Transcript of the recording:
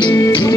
Música